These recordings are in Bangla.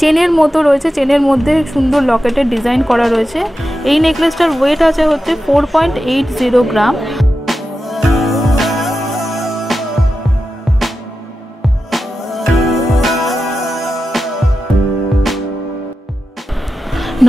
চেনের মতো রয়েছে, চেনের মধ্যে সুন্দর লকেটের ডিজাইন করা রয়েছে। এই নেকলেসটার ওয়েট আছে হচ্ছে four point eight zero gram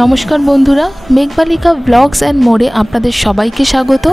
নমস্কার বন্ধুরা, মেঘবালিকা ব্লগস অ্যান্ড মোড়ে আপনাদের সবাইকে স্বাগত।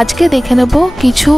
আজকে দেখে নেব কিছু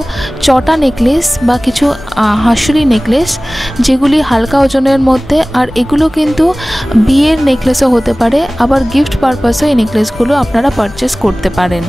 চটা নেকলেস বা কিছু হাঁসুরি নেকলেস যেগুলি হালকা ওজনের মধ্যে, আর এগুলো কিন্তু বিয়ের নেকলেসও হতে পারে, আবার গিফট পারপাসও এই নেকলেসগুলো আপনারা পারচেস করতে পারেন।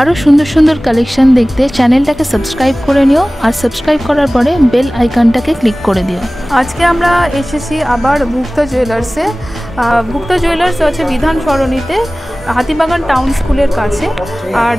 আরও সুন্দর সুন্দর কালেকশন দেখতে চ্যানেলটাকে সাবস্ক্রাইব করে নিও আর সাবস্ক্রাইব করার পরে বেল আইকনটাকে ক্লিক করে দিও। আজকে আমরা এসেছি আবার ভুক্তা জুয়েলার্সে ভুক্তা জুয়েলার্স আছে বিধান সরণিতে হাতিবাগান টাউন স্কুলের কাছে। আর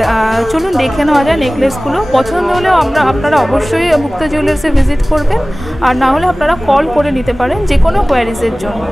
চলুন দেখে নেওয়া যায় নেকলেসগুলো পছন্দ হলে আমরা, আপনারা অবশ্যই ভুক্তা জুয়েলার্সে ভিজিট করবেন। আর না হলে আপনারা কল করে নিতে পারেন যে কোনো কোয়ারিজের জন্য।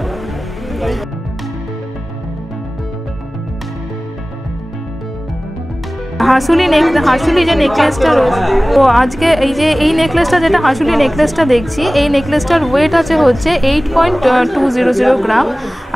হাসুলি নেক, হাসুলি যে নেকলেসটা রয়েছে, তো আজকে এই যে, এই নেকলেসটা যেটা হাসুলি নেকলেসটা দেখছি, এই নেকলেসটার ওয়েট আছে হচ্ছে eight point two zero zero gram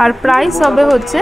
আর প্রাইস হবে হচ্ছে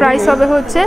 প্রাইস হবে হচ্ছে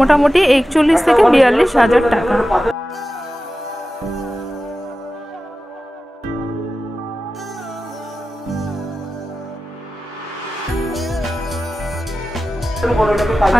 মোটামুটি একচল্লিশ থেকে বিয়াল্লিশ হাজার টাকা।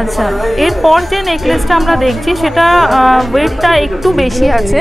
আচ্ছা এরপর যে নেকলেসটা আমরা দেখছি সেটা ওয়েটটা একটু বেশি আছে।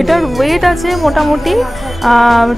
এটার ওয়েট আছে মোটামুটি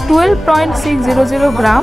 twelve point six zero zero gram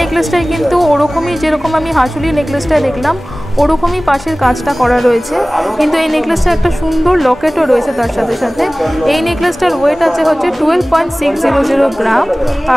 নেকলেসটাই কিন্তু ওরকমই যেরকম আমি হাসুলি নেকলেসটা দেখলাম ওরকমই পাশের কাজটা করা রয়েছে। কিন্তু এই নেকলেসটা একটা সুন্দর লকেটও রয়েছে তার সাথে সাথে। এই নেকলেসটার ওয়েট আছে হচ্ছে twelve point six zero zero gram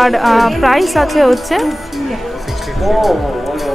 আর প্রাইস আছে হচ্ছে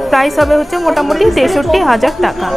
প্রাইস হবে হচ্ছে মোটামুটি তেষট্টি হাজার টাকা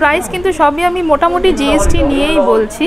প্রাইস কিন্তু সবই আমি মোটামুটি জিএসটি নিয়েই বলছি।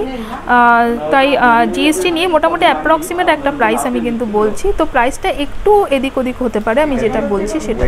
তাই জিএসটি নিয়ে মোটামুটি অ্যাপ্রক্সিমেট একটা প্রাইস আমি কিন্তু বলছি। তো প্রাইসটা একটু এদিক ওদিক হতে পারে আমি যেটা বলছি সেটা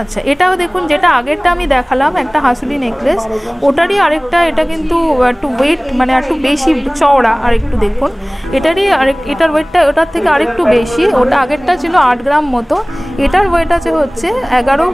আচ্ছা এটাও দেখুন যেটা আগেরটা আমি দেখালাম একটা হাসুলি নেকলেস ওটারই আরেকটা এটা কিন্তু একটু ওয়েট মানে একটু বেশি চওড়া আর একটু দেখুন। এটারই আরেক এটার ওয়েটটা ওটার থেকে আরেকটু বেশি ওটা আগেরটা ছিল আট গ্রাম মতো। এটার ওয়েট আছে হচ্ছে এগারো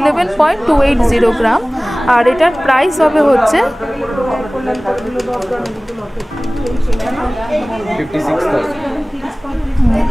eleven point two eight zero gram. আর এটার প্রাইস হবে হচ্ছে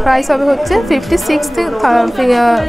প্রাইস হবে হচ্ছে ফিফটি সিক্স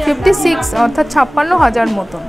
ফিফটি সিক্স অর্থাৎ ছাপ্পান্ন হাজার মতন।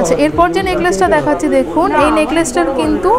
আচ্ছা এরপর যে নেকলেসটা দেখাচ্ছি দেখুন এই নেকলেসটার কিন্তু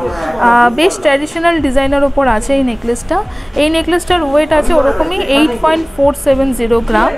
বেশ ট্র্যাডিশনাল ডিজাইনের ওপর আছে এই নেকলেসটা এই নেকলেসটার ওয়েট আছে ওরকমই eight point four seven zero gram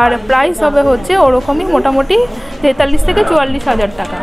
আর প্রাইস হবে হচ্ছে ওরকমই মোটামুটি তেতাল্লিশ থেকে চুয়াল্লিশ হাজার টাকা।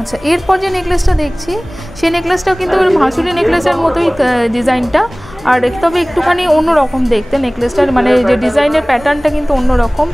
আচ্ছা এরপর যে নেকলেসটা দেখছি, সেই নেকলেসটাও কিন্তু ওই ভাসুরি নেকলেসের মতোই ডিজাইনটা আর তবে একটুখানি অন্যরকম দেখতে নেকলেসটার মানে যে ডিজাইনের প্যাটার্নটা কিন্তু অন্যরকম।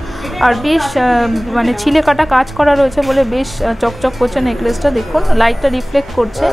আর বেশ মানে ছিলে কাটা কাজ করা রয়েছে বলে বেশ চকচক করছে নেকলেসটা দেখুন। লাইটটা রিফ্লেক্ট করছে।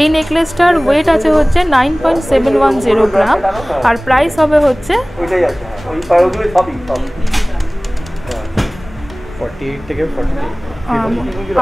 এই নেকলেসটার ওয়েট আছে হচ্ছে nine point seven one zero gram আর প্রাইস হবে হচ্ছে থেকে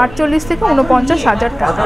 আটচল্লিশ থেকে উনপঞ্চাশ হাজার টাকা।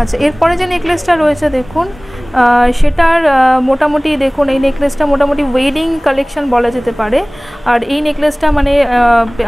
আচ্ছা এরপরে যে নেকলেসটা রয়েছে দেখুন সেটার মোটামুটি দেখুন এই নেকলেসটা মোটামুটি ওয়েডিং কালেকশন বলা যেতে পারে। আর এই নেকলেসটা মানে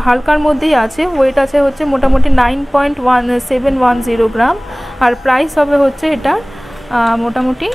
হালকার মধ্যেই আছে। ওয়েট আছে হচ্ছে মোটামুটি nine point one seven one zero gram. আর প্রাইস হবে হচ্ছে এটা আহ, মোটামুটি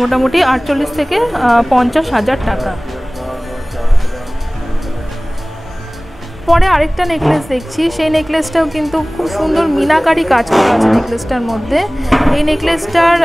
মোটামুটি আটচল্লিশ থেকে পঞ্চাশ হাজার টাকা। পরে আরেকটা নেকলেস দেখছি, সেই নেকলেসটাও কিন্তু খুব সুন্দর মিনাকারি কাজ করা আছে নেকলেসটার মধ্যে। এই নেকলেসটার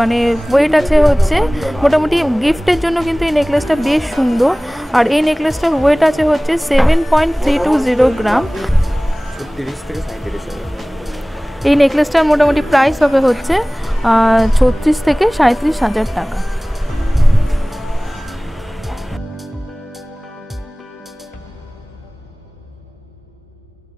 মানে ওয়েট আছে হচ্ছে মোটামুটি গিফটের জন্য কিন্তু এই নেকলেসটা বেশ সুন্দর। আর এই নেকলেসটার ওয়েট আছে হচ্ছে seven point three two zero gram থেকে সাঁত্রিশ এই নেকলেসটার মোটামুটি প্রাইস হবে হচ্ছে ছত্রিশ থেকে সাঁত্রিশ হাজার টাকা।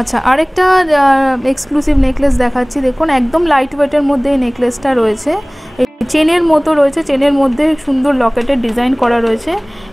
আচ্ছা আরেকটা এক্সক্লুসিভ নেকলেস দেখাচ্ছি। দেখুন, একদম লাইট ওয়েটের মধ্যে এই নেকলেসটা রয়েছে। চেনের মতো রয়েছে, চেনের মধ্যে সুন্দর লকেটের ডিজাইন করা রয়েছে।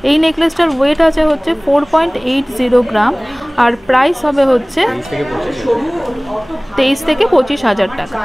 এই নেকলেসটার ওয়েট আছে হচ্ছে four point eight zero gram, আর প্রাইস হবে হচ্ছে তেইশ থেকে পঁচিশ হাজার টাকা।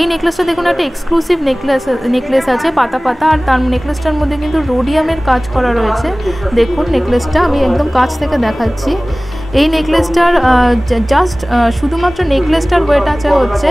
এই নেকলেসটা দেখুন, একটা এক্সক্লুসিভ নেকলেস নেকলেস আছে, পাতা পাতা, আর তার নেকলেসটার মধ্যে কিন্তু রোডিয়ামের কাজ করা রয়েছে। দেখুন, নেকলেসটা আমি একদম কাছ থেকে দেখাচ্ছি। এই নেকলেসটার জাস্ট শুধুমাত্র নেকলেসটার ওয়েট আছে হচ্ছে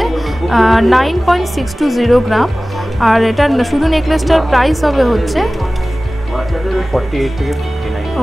nine point six two zero gram. আর এটার শুধু নেকলেসটার প্রাইস হবে হচ্ছে?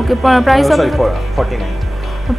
ওকে প্রাইস হবে ফর্টি নাইন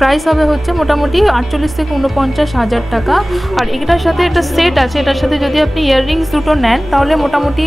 প্রাইস হবে হচ্ছে মোটামুটি আটচল্লিশ থেকে উনপঞ্চাশ হাজার টাকা। আর এটার সাথে একটা সেট আছে এটার সাথে যদি আপনি ইয়াররিংস দুটো নেন তাহলে মোটামুটি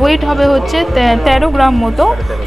ওয়েট হবে হচ্ছে তেরো গ্রাম মতো।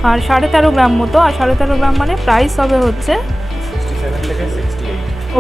আর সাড়ে তেরো গ্রাম মতো। আর সাড়ে তেরো গ্রাম মানে প্রাইস হবে হচ্ছে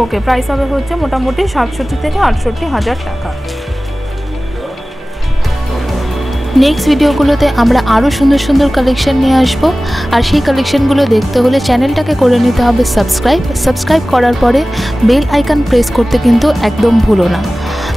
ওকে প্রাইস হবে হচ্ছে মোটামুটি সাতষট্টি থেকে আটষট্টি হাজার টাকা। নেক্সট ভিডিওগুলোতে আমরা আরও সুন্দর সুন্দর কালেকশন নিয়ে আসব। আর সেই কালেকশনগুলো দেখতে হলে চ্যানেলটাকে করে নিতে হবে সাবস্ক্রাইব সাবস্ক্রাইব করার পরে বেল আইকন প্রেস করতে কিন্তু একদম ভুলো না।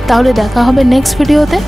তাহলে দেখা হবে নেক্সট ভিডিওতে